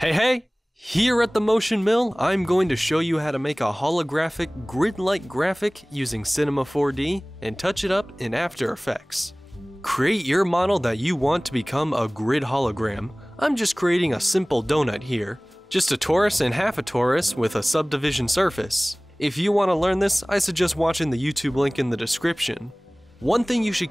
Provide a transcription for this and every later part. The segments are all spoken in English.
Hey hey! Here at the Motion Mill, I'm going to show you how to make a holographic grid-like graphic using Cinema 4D and touch it up in After Effects. Create your model that you want to become a grid hologram. I'm just creating a simple donut here. Just a torus and half a torus with a subdivision surface. If you want to learn this, I suggest watching the YouTube link in the description. One thing you should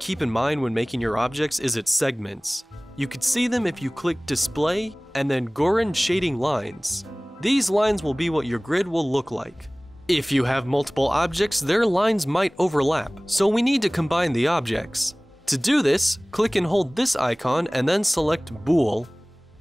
keep in mind when making your objects is its segments. You could see them if you click display and then Gouraud shading lines. These lines will be what your grid will look like. If you have multiple objects, their lines might overlap, so we need to combine the objects. To do this, click and hold this icon and then select Bool.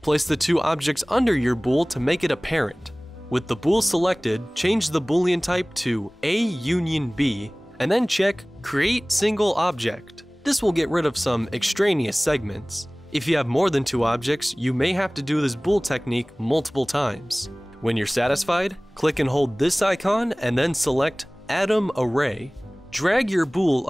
Place the two objects under your bool to make it apparent. With the bool selected, change the boolean type to A union B, and then check Create Single Object. This will get rid of some extraneous segments. If you have more than two objects, you may have to do this bool technique multiple times. When you're satisfied, click and hold this icon and then select Atom Array. Drag your bool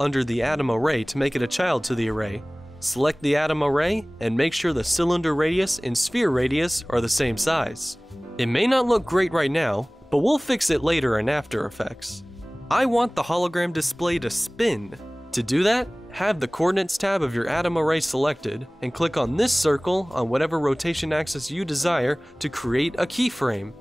under the atom array to make it a child to the array. Select the atom array and make sure the cylinder radius and sphere radius are the same size. It may not look great right now, but we'll fix it later in After Effects. I want the hologram display to spin. To do that, have the coordinates tab of your atom array selected and click on this circle on whatever rotation axis you desire to create a keyframe.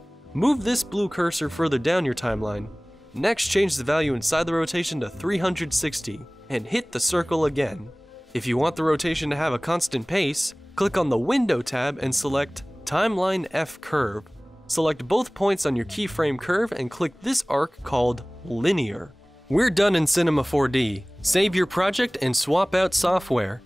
Move this blue cursor further down your timeline. Next change the value inside the rotation to 360 and hit the circle again. If you want the rotation to have a constant pace, click on the window tab and select timeline F curve. Select both points on your keyframe curve and click this arc called linear. We're done in Cinema 4D. Save your project and swap out software.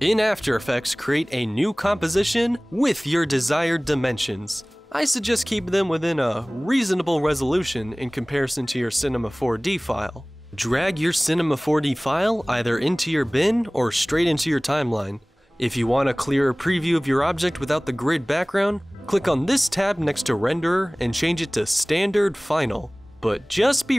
In After Effects, create a new composition with your desired dimensions. I suggest keep them within a reasonable resolution in comparison to your Cinema 4D file. Drag your Cinema 4D file either into your bin or straight into your timeline. If you want a clearer preview of your object without the grid background, click on this tab next to Renderer and change it to Standard Final but just be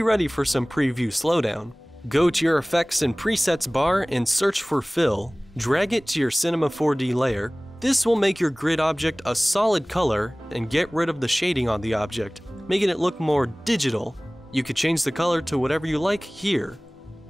ready for some preview slowdown. Go to your Effects and Presets bar and search for Fill. Drag it to your Cinema 4D layer. This will make your grid object a solid color and get rid of the shading on the object, making it look more digital. You could change the color to whatever you like here.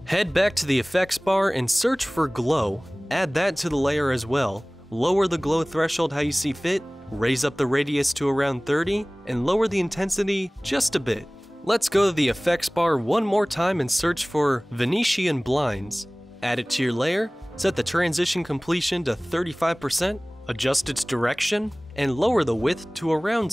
Head back to the Effects bar and search for Glow. Add that to the layer as well. Lower the glow threshold how you see fit, raise up the radius to around 30, and lower the intensity just a bit. Let's go to the effects bar one more time and search for Venetian blinds. Add it to your layer, set the transition completion to 35%, adjust its direction, and lower the width to around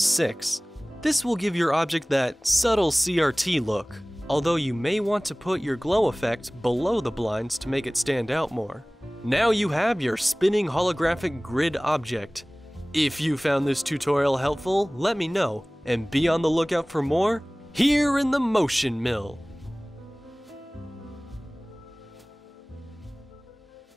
6. This will give your object that subtle CRT look, although you may want to put your glow effect below the blinds to make it stand out more. Now you have your spinning holographic grid object. If you found this tutorial helpful, let me know, and be on the lookout for more here in the Motion Mill.